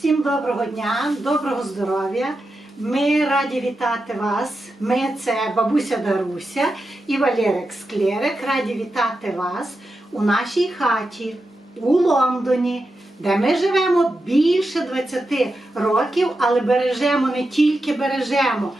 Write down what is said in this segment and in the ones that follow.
Всім доброго дня, доброго здоров'я. Ми раді вітати вас. Ми це бабуся Даруся і Валерик Склерик. Раді вітати вас у нашій хаті у Лондоні, де ми живемо більше 20 років, але бережемо не тільки бережемо,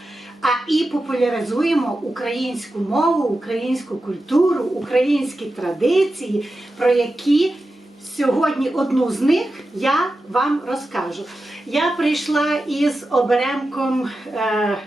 а і популяризуємо українську мову, українську культуру, українські традиції, про які Сьогодні одну з них я вам розкажу. Я прийшла із оберемком е,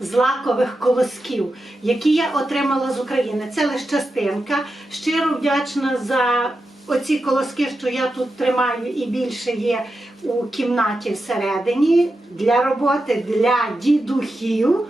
злакових колосків, які я отримала з України. Це лише частинка. Щиро вдячна за оці колоски, що я тут тримаю, і більше є у кімнаті всередині для роботи для дідухів.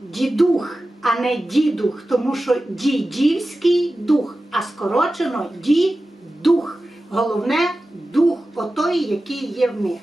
Дідух, а не дідух, тому що дідівський дух, а скорочено дідух. Головне дух отой, який є в них.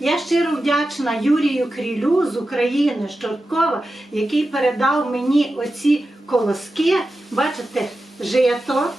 Я щиро вдячна Юрію Крілю з України, з Чорткова, який передав мені оці колоски. Бачите, жито,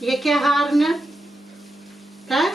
яке гарне. Так?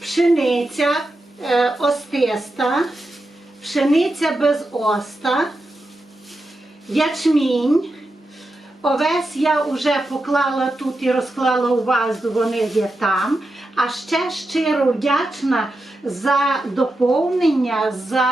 Пшениця е, остиста, пшениця без оста, ячмінь. Овес я вже поклала тут і розклала у вазу, вони є там. А ще щиро вдячна за доповнення, за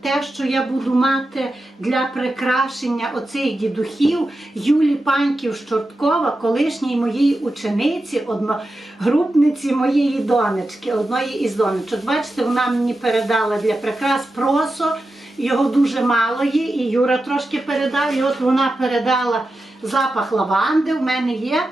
те, що я буду мати для прикрашення оцих дідухів Юлі Паньків з Чорткова, колишній моїй учениці, одногрупниці моєї донечки, одної із донечок. Бачите, вона мені передала для прикрас просо. Його дуже мало є, і Юра трошки передав. І от вона передала запах лаванди. У мене є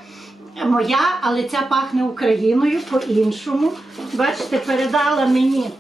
моя, але ця пахне Україною по-іншому. Бачите, передала мені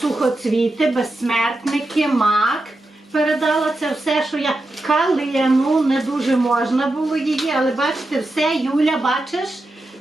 сухоцвіти, безсмертники, мак. Передала це все, що я калину, не дуже можна було її, але бачите, все, Юля, бачиш?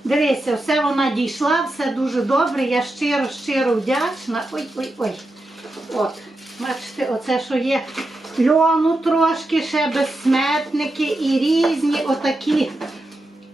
Дивися, все вона дійшла, все дуже добре. Я щиро, щиро вдячна. Ой, ой, ой. От, бачите, оце, що є льону трошки, ще безсмертники і різні отакі.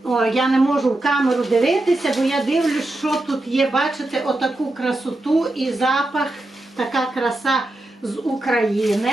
О, я не можу в камеру дивитися, бо я дивлюсь, що тут є. Бачите, отаку красоту і запах, така краса з України.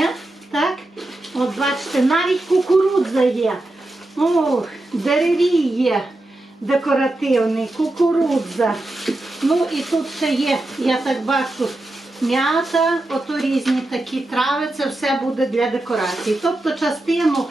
Так? От бачите, навіть кукурудза є. О, деревій є декоративний, кукурудза. Ну і тут ще є, я так бачу, м'ята, ото різні такі трави, це все буде для декорації. Тобто частину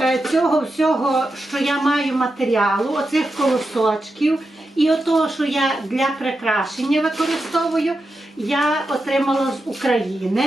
е, цього всього, що я маю матеріалу, оцих колосочків, і отого, що я для прикрашення використовую, я отримала з України.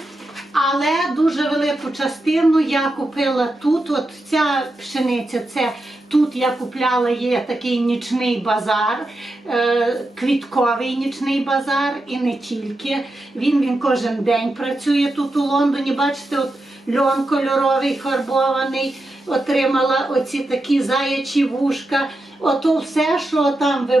Але дуже велику частину я купила тут. От ця пшениця, це тут я купляла є такий нічний базар, е, квітковий нічний базар, і не тільки. Він він кожен день працює тут у Лондоні. Бачите, от льон кольоровий, фарбований. Отримала оці такі заячі вушка. Ото все, що там ви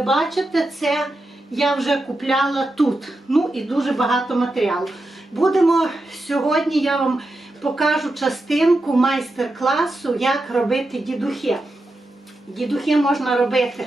бачите, це я вже купляла тут. Ну і дуже багато матеріалу. Будемо сьогодні, я вам покажу частинку майстер-класу, як робити дідухи. Дідухи можна робити.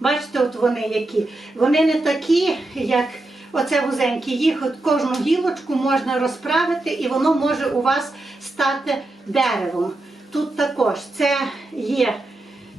Бачите, от вони які. Вони не такі, як оце вузенькі. Їх от кожну гілочку можна розправити і воно може у вас стати деревом. Тут також це є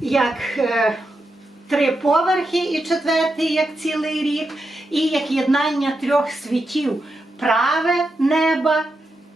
як е, три поверхи і четвертий, як цілий рік, і як єднання трьох світів праве неба,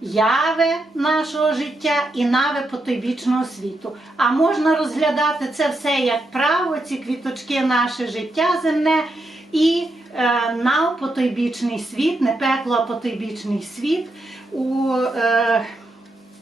яве нашого життя і наве потойбічного світу. А можна розглядати це все як право, ці квіточки, наше життя земне і е, нав потойбічний світ, не пекло, а потойбічний світ у. Е,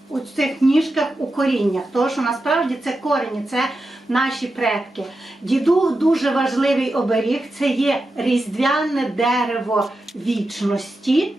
у цих ніжках у коріннях, тому що насправді це корені, це наші предки. Дідух дуже важливий оберіг, це є різдвяне дерево вічності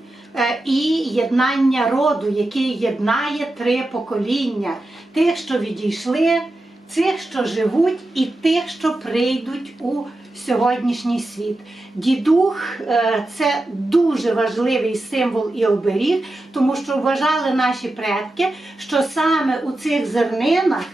і єднання роду, який єднає три покоління: тих, що відійшли, цих, що живуть, і тих, що прийдуть у сьогоднішній світ. Дідух е, це дуже важливий символ і оберіг, тому що вважали наші предки, що саме у цих зернинах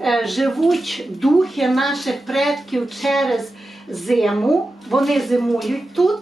е, живуть духи наших предків через зиму, вони зимують тут.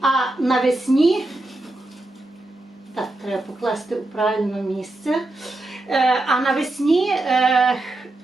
А навесні, так, треба покласти у правильне місце. Е, а навесні, е,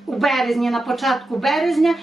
у березні, на початку березня,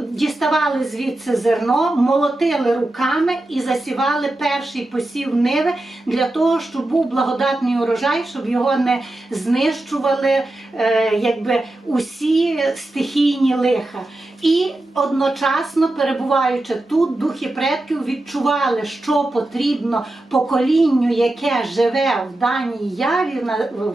діставали звідси зерно, молотили руками і засівали перший посів ниви для того, щоб був благодатний урожай, щоб його не знищували е, якби усі стихійні лиха. І одночасно, перебуваючи тут, духи предків відчували, що потрібно поколінню, яке живе в даній яві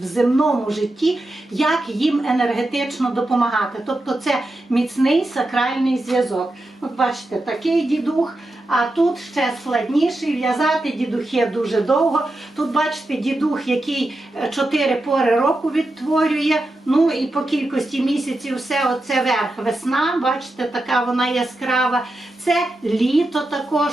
в земному житті, як їм енергетично допомагати. Тобто це міцний сакральний зв'язок. От бачите, такий дідух. А тут ще складніший в'язати дідухи дуже довго. Тут бачите дідух, який е, чотири пори року відтворює. Ну і по кількості місяців все оце верх. Весна, бачите, така вона яскрава. Це літо також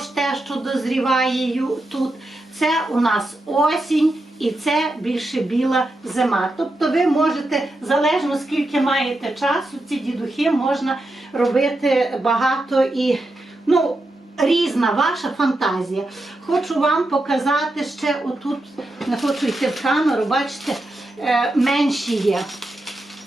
те, що дозріває тут. Це у нас осінь. І це більше біла зима. Тобто ви можете, залежно скільки маєте часу, ці дідухи можна робити багато і ну, різна ваша фантазія. Хочу вам показати ще отут, не хочу йти в камеру, бачите, е, менші є.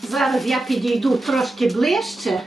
Зараз я підійду трошки ближче,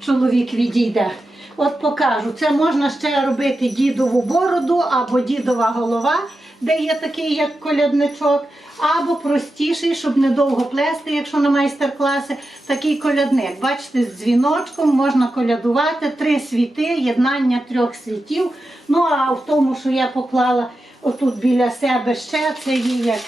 чоловік відійде. От покажу. Це можна ще робити дідову бороду або дідова голова, де є такий як колядничок, або простіший, щоб недовго плести, якщо на майстер-класи, такий колядник. Бачите, з дзвіночком можна колядувати три світи, єднання трьох світів. Ну а в тому, що я поклала отут біля себе ще, це є як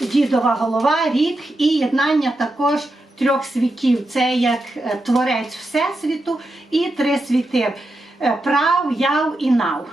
дідова голова, рік і єднання також трьох світів. Це як е, творець Всесвіту і три світи. Е, Прав, яв і нав.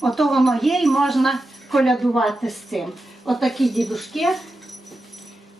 Ото воно є і можна колядувати з цим. Отакі дідушки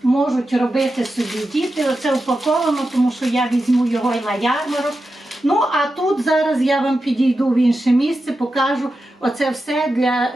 можуть робити собі діти. Оце упаковано, тому що я візьму його і на ярмарок. Ну, а тут зараз я вам підійду в інше місце, покажу оце все для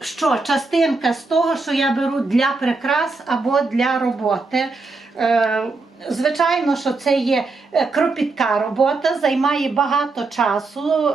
що частинка з того, що я беру для прикрас або для роботи. Е, Звичайно, що це є е, кропітка робота, займає багато часу.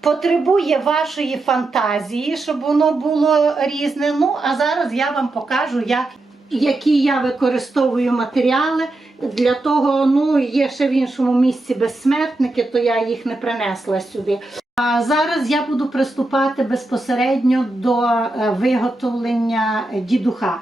Потребує вашої фантазії, щоб воно було різне. Ну, а зараз я вам покажу, як, які я використовую матеріали. Для того, ну, є ще в іншому місці безсмертники, то я їх не принесла сюди. А зараз я буду приступати безпосередньо до е, виготовлення дідуха.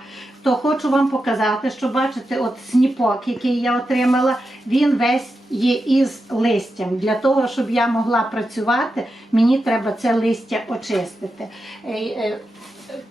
То хочу вам показати, що бачите, от сніпок, який я отримала, він весь є із листям. Для того, щоб я могла працювати, мені треба це листя очистити. Е, е,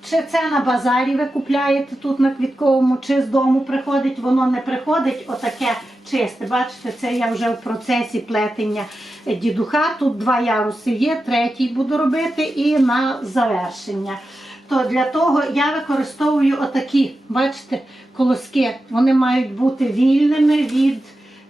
Чи це на базарі ви купляєте тут на квітковому, чи з дому приходить, воно не приходить, отаке чисте. Бачите, це я вже в процесі плетення дідуха. Тут два яруси є, третій буду робити і на завершення. То для того я використовую отакі, бачите, колоски. Вони мають бути вільними від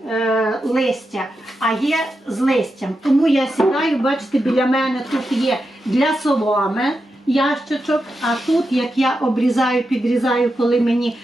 е, листя, а є з листям. Тому я сідаю, бачите, біля мене тут є для соломи ящичок, а тут, як я обрізаю, підрізаю, коли мені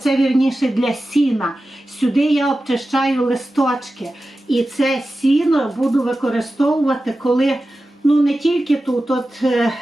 це вірніше для сіна. Сюди я обчищаю листочки. І це сіно буду використовувати, коли ну не тільки тут. от... е,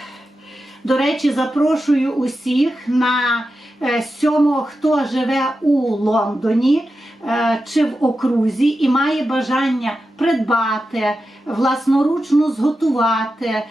до речі, запрошую усіх на е, 7, хто живе у Лондоні е, чи в окрузі і має бажання придбати, власноручно зготувати.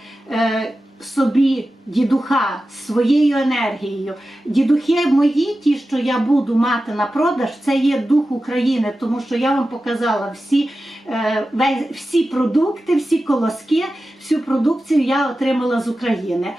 Е, Собі дідуха своєю енергією. Дідухи мої, ті, що я буду мати на продаж, це є дух України, тому що я вам показала всі, е, всі продукти, всі колоски, всю продукцію я отримала з України.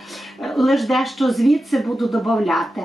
Лише Лиш дещо звідси буду додати.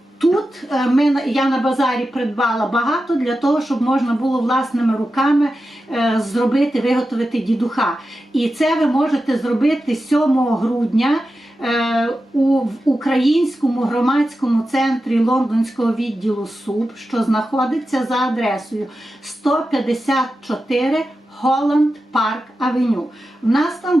Тут е, ми, я на базарі придбала багато для того, щоб можна було власними руками е, зробити, виготовити дідуха. І це ви можете зробити 7 грудня. е, У українському громадському центрі лондонського відділу СУБ, що знаходиться за адресою 154 Holland Park Avenue. В нас там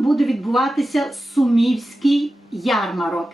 буде відбуватися сумівський ярмарок.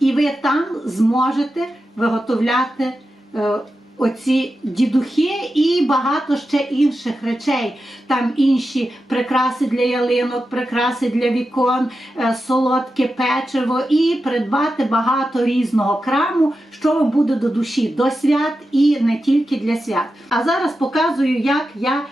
І ви там зможете виготовляти е, оці дідухи і багато ще інших речей. Там інші прикраси для ялинок, прикраси для вікон, е, солодке печиво і придбати багато різного краму, що вам буде до душі, до свят і не тільки для свят. А зараз показую, як я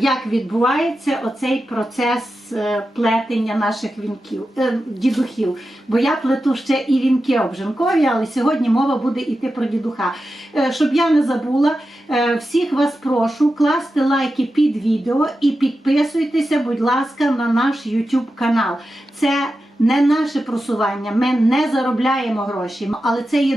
як відбувається оцей процес е, плетення наших вінків, е, дідухів. Бо я плету ще і вінки обжинкові, але сьогодні мова буде йти про дідуха. Е, Щоб я не забула, е, всіх вас прошу класти лайки під відео і підписуйтеся, будь ласка, на наш YouTube канал. Це не наше просування, ми не заробляємо гроші, але це є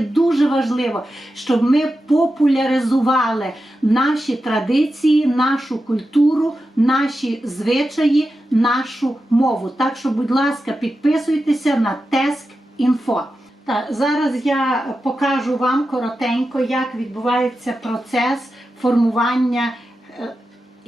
дуже важливо, щоб ми популяризували наші традиції, нашу культуру, наші звичаї, нашу мову. Так що, будь ласка, підписуйтеся на Теsk Інфо. Так, зараз я покажу вам коротенько, як відбувається процес формування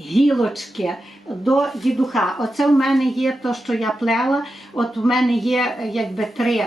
гілочки до дідуха. Оце в мене є те, що я плела. От в мене є якби три,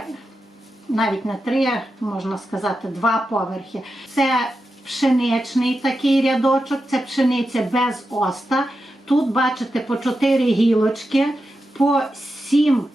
навіть не три, можна сказати, два поверхи. Це пшеничний такий рядочок, це пшениця без оста. Тут бачите по чотири гілочки, по сім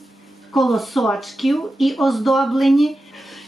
колосочків і оздоблені.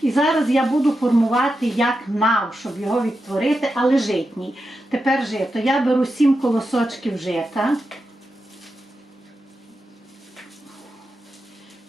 І зараз я буду формувати як нав, щоб його відтворити, але житній. Тепер жито. Я беру сім колосочків жита,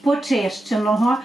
почищеного.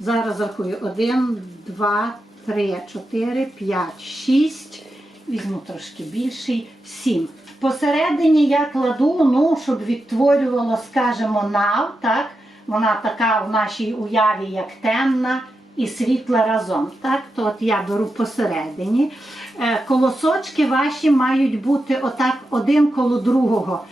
Зараз рахую. Один, два, три, чотири, п'ять, шість. Візьму трошки більший, сім. Посередині я кладу, ну, щоб відтворювало, скажімо, нав, так? Вона така в нашій уяві, як темна і світла разом. Так? То от я беру посередині. Е, Колосочки ваші мають бути отак один коло другого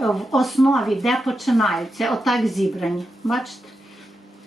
е, в основі, де починаються, отак зібрані. Бачите?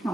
О.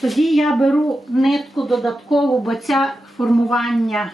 Тоді я беру нитку додаткову, бо ця формування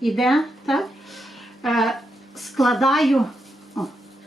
іде. Так? Е, Складаю, о,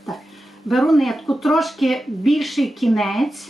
так. беру нитку, трошки більший кінець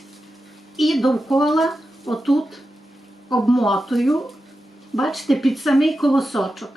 і довкола отут обмотую, бачите, під самий колосочок.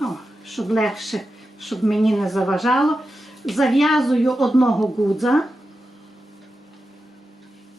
О, щоб легше, щоб мені не заважало. Зав'язую одного гудза.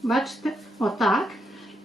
Бачите, отак.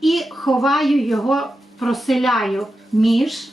І ховаю його, проселяю між.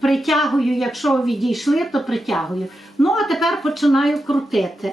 Притягую, якщо відійшли, то притягую. Ну, а тепер починаю крутити.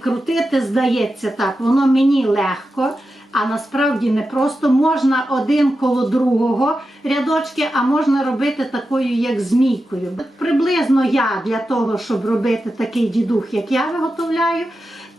Крутити, здається, так, воно мені легко, а насправді не просто можна один коло другого рядочки, а можна робити такою, як змійкою. Приблизно я для того, щоб робити такий дідух, як я виготовляю,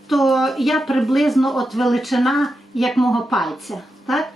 то я приблизно от величина як мого пальця. Так?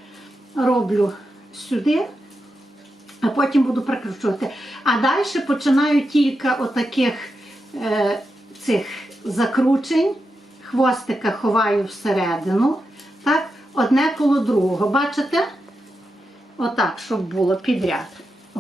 Роблю сюди а потім буду прикручувати. А далі починаю тільки отаких е, цих закручень, хвостика ховаю всередину, так, одне коло другого. Бачите? Отак, щоб було підряд. О.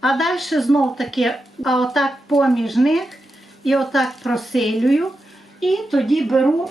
А далі знов таки, а отак поміж них і отак просилюю. І тоді беру,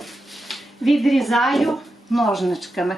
відрізаю ножничками.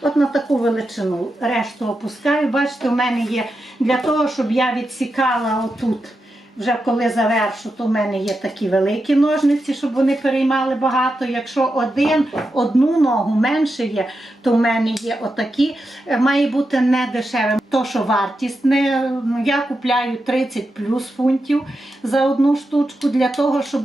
От на таку величину решту опускаю. Бачите, у мене є для того, щоб я відсікала отут, вже коли завершу, то в мене є такі великі ножниці, щоб вони переймали багато. Якщо один, одну ногу менше є, то в мене є отакі. Е, Має бути не дешевим. То, що вартість не ну, я купляю 30 плюс фунтів за одну штучку для того, щоб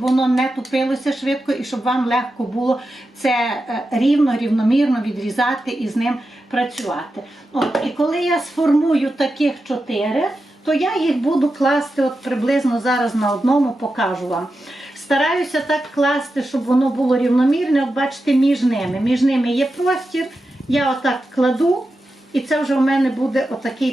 воно не тупилося швидко і щоб вам легко було це е, рівно, рівномірно відрізати і з ним працювати. От, і коли я сформую таких чотири, то я їх буду класти от приблизно зараз на одному покажу вам. Стараюся так класти, щоб воно було рівномірне. От бачите, між ними. Між ними є простір. Я отак кладу, і це вже у мене буде отакий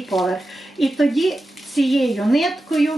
поверх. І тоді цією ниткою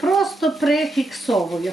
просто прифіксовую,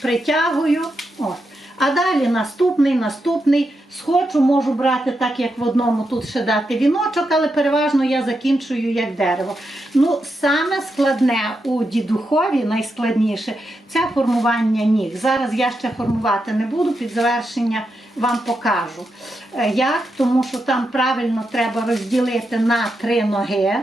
притягую. От. А далі наступний, наступний. Схочу, можу брати так, як в одному тут ще дати віночок, але переважно я закінчую як дерево. Ну, саме складне у дідухові, найскладніше, це формування ніг. Зараз я ще формувати не буду, під завершення вам покажу. Е, Як? Тому що там правильно треба розділити на три ноги.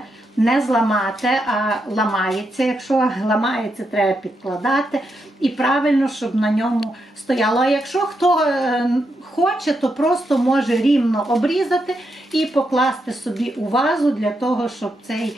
Не зламати, а ламається. Якщо ламається, треба підкладати. І правильно, щоб на ньому стояло. А якщо хто е, хоче, то просто може рівно обрізати і покласти собі у вазу для того, щоб цей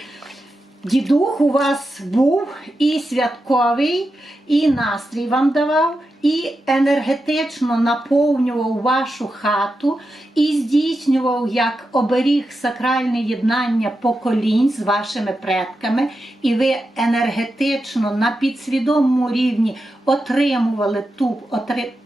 дідух у вас був і святковий, і настрій вам давав, і енергетично наповнював вашу хату, і здійснював як оберіг сакральне єднання поколінь з вашими предками, і ви енергетично на підсвідомому рівні отримували ту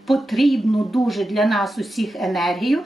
потрібну дуже для нас усіх енергію.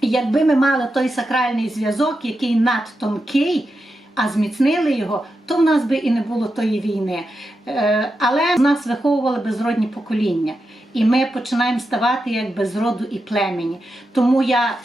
Якби ми мали той сакральний зв'язок, який надтонкий, а зміцнили його, то в нас би і не було тої війни. Е, Але в нас виховували безродні покоління, і ми починаємо ставати як без роду і племені. Тому я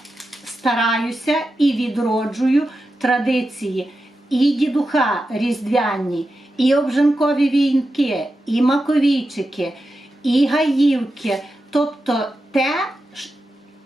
стараюся і відроджую традиції і дідуха різдвяні, і обженкові вінки, і маковійчики, і гаївки. Тобто те,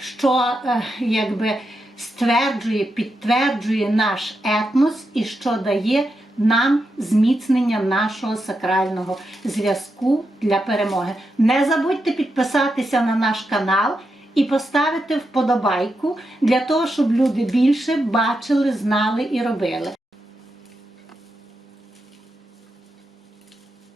що е, якби стверджує, підтверджує наш етнос і що дає нам зміцнення нашого сакрального зв'язку для перемоги. Не забудьте підписатися на наш канал і поставити вподобайку для того, щоб люди більше бачили, знали і робили.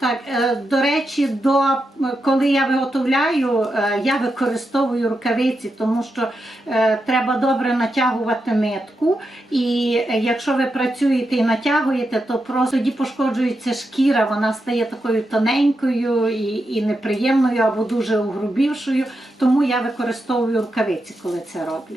Так, е, до речі, до коли я виготовляю, е, я використовую рукавиці, тому що е, треба добре натягувати нитку. І якщо ви працюєте і натягуєте, то просто тоді пошкоджується шкіра, вона стає такою тоненькою і, і неприємною або дуже угрубівшою. Тому я використовую рукавиці, коли це роблю.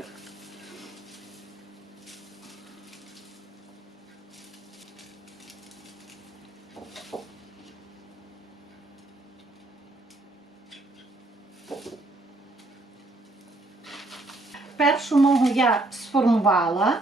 Першу ногу я сформувала,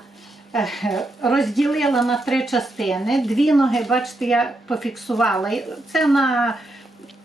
е, розділила на три частини. Дві ноги, бачите, я пофіксувала. Це на,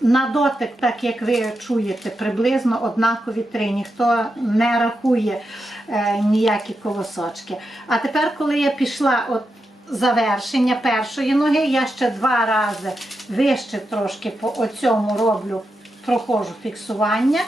на дотик, так як ви чуєте, приблизно однакові три. Ніхто не рахує е, ніякі колосочки. А тепер, коли я пішла от завершення першої ноги, я ще два рази вище трошки по оцьому роблю проходжу фіксування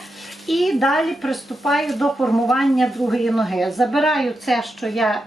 і далі приступаю до формування другої ноги. Забираю це, що я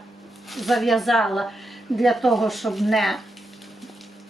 зав'язала для того, щоб не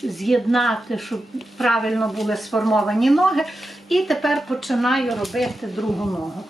з'єднати, щоб правильно були сформовані ноги. І тепер починаю робити другу ногу.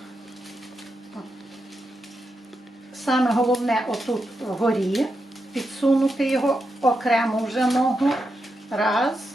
Саме головне отут вгорі, підсунути його окремо вже ногу. Раз.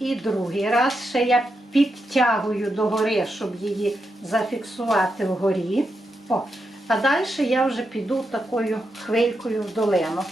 І другий раз ще я підтягую догори, щоб її зафіксувати вгорі. О, а далі я вже піду такою хвилькою в долину.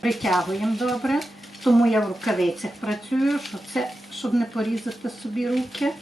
Притягуємо добре, тому я в рукавицях працюю, щоб, це, щоб не порізати собі руки.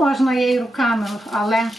Можна я і руками, але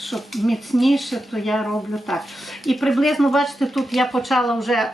щоб міцніше, то я роблю так. І приблизно, бачите, тут я почала вже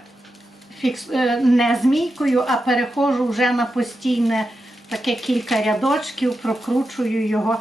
фікс... е, не змійкою, а переходжу вже на постійне таке кілька рядочків, прокручую його.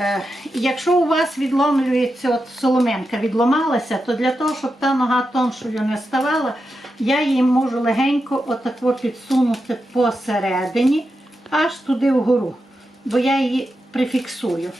Е, Якщо у вас відломлюється от соломинка, відломалася, то для того, щоб та нога тоншою не ставала, я її можу легенько отако підсунути посередині, аж туди вгору, бо я її прифіксую.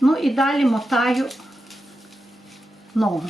Ну і далі мотаю ногу.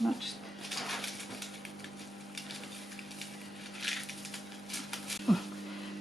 Бачите.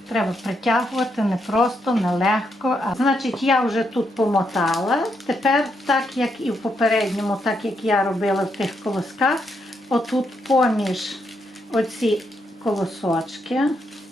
треба притягувати не просто, не легко. Значить, я вже тут помотала. Тепер, так як і в попередньому, так як я робила в тих колосках, отут поміж оці колосочки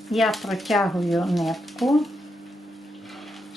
я протягую нитку,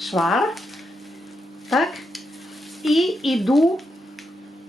швар, так, і йду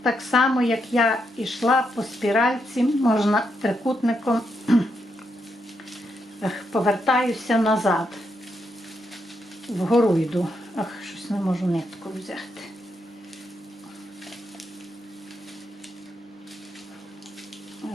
так само, як я йшла по спіральці, можна трикутником Ех, повертаюся назад. Вгору йду. Ах, щось не можу нитку взяти.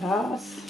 Раз.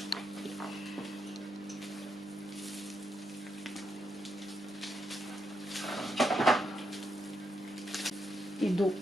Іду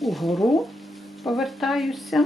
угору, повертаюся.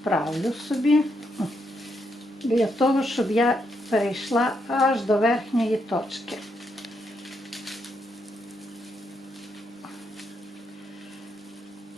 Вправлю собі для того, щоб я перейшла аж до верхньої точки.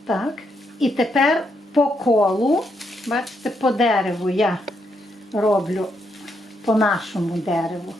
Так. І тепер по колу, бачите, по дереву я роблю, по нашому дереву,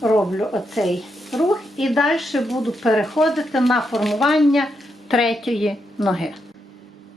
роблю оцей рух і далі буду переходити на формування третьої ноги.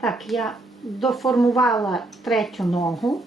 Так, я доформувала третю ногу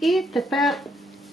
і тепер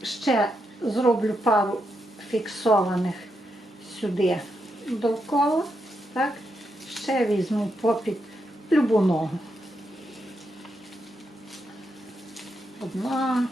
ще зроблю пару фіксованих сюди довкола. Так, ще візьму попід любу ногу. Одна.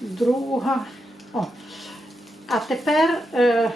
Друга. О. А тепер е,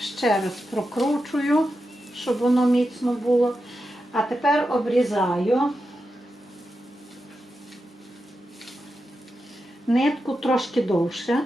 ще раз прокручую, щоб воно міцно було. А тепер обрізаю нитку трошки довше.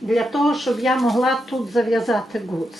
Для того, щоб я могла тут зав'язати гуц.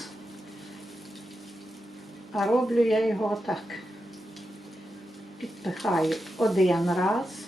А роблю я його отак. Підпихаю один раз.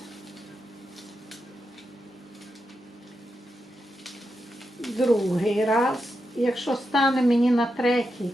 Другий раз. Якщо стане мені на третій,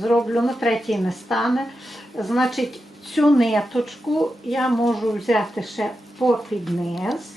зроблю на третій не стане. Значить, цю ниточку я можу взяти ще попід низ.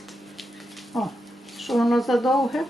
О, що воно задовге.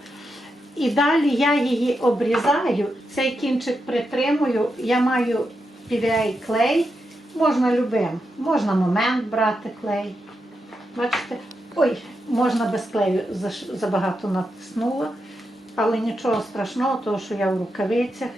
І далі я її обрізаю, цей кінчик притримую, я маю PVA клей, можна любим, можна момент брати клей. Бачите? Ой, можна без клею забагато натиснула, але нічого страшного, тому що я в рукавицях.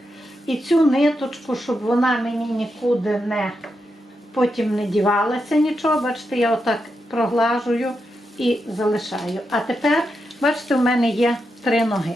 І цю ниточку, щоб вона мені нікуди не потім не дівалася нічого, бачите, я отак проглажую і залишаю. А тепер, бачите, у мене є три ноги.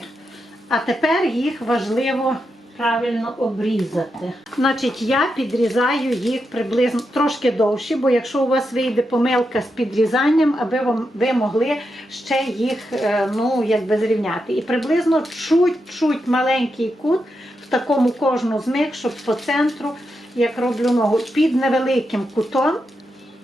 А тепер їх важливо правильно обрізати. Значить, я підрізаю їх приблизно трошки довше, бо якщо у вас вийде помилка з підрізанням, аби ви могли ще їх е, ну, якби зрівняти. І приблизно чуть-чуть маленький кут в такому кожну з них, щоб по центру, як роблю ногу, під невеликим кутом,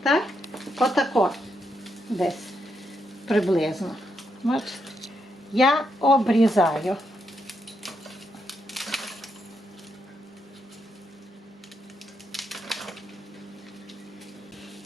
так, отако десь приблизно. Бачите? Я обрізаю.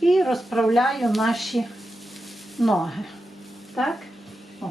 І розправляю наші ноги. Так? О.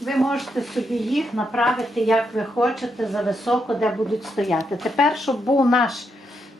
Ви можете собі їх направити, як ви хочете, за високо, де будуть стояти. Тепер, щоб був наш,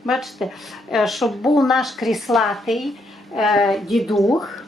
бачите, е, щоб був наш кріслатий е, дідух,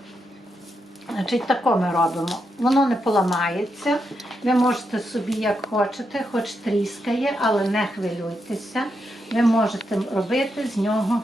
Значить, тако ми робимо. Воно не поламається. Ви можете собі як хочете, хоч тріскає, але не хвилюйтеся. Ви можете робити з нього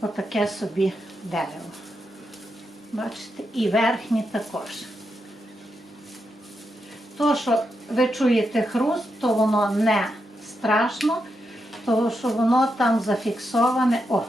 отаке собі дерево. Бачите? І верхні також. То, що ви чуєте хруст, то воно не страшно, тому що воно там зафіксоване. О!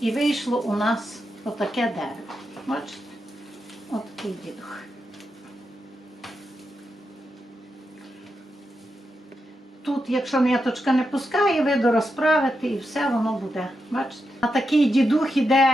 І вийшло у нас отаке дерево. Бачите? От такий дідух. Тут, якщо ниточка не пускає, ви дорозправите і все воно буде. Бачите? А такий дідух іде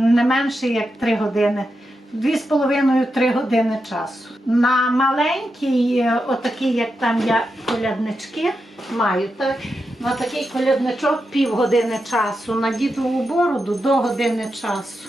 не менше, як 3 години. Дві з половиною три години часу. На маленький, отакий, як там я коляднички маю, так? На такий колядничок півгодини часу, на дідову бороду до години часу.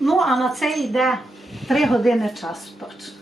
Ну, а на це йде три години часу точно.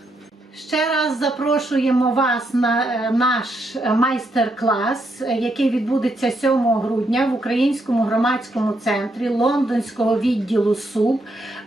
Ще раз запрошуємо вас на е, наш е, майстер-клас, е, який відбудеться 7 грудня в Українському громадському центрі Лондонського відділу СУБ.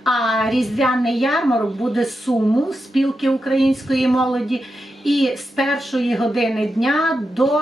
А різдвяний ярмарок буде Суму спілки української молоді. І з першої години дня до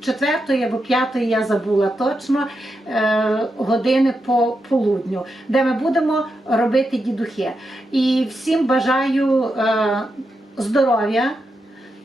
четвертої або п'ятої, я забула точно, години по полудню, де ми будемо робити дідухи. І всім бажаю здоров'я,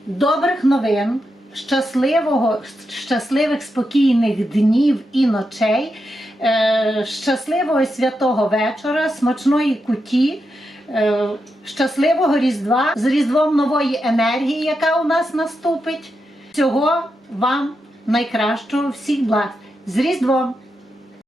добрих новин, щасливого, щасливих спокійних днів і ночей, е, щасливого святого вечора, смачної куті. е, Щасливого Різдва з Різдвом нової енергії, яка у нас наступить. Всього вам найкращого, всіх благ. З Різдвом!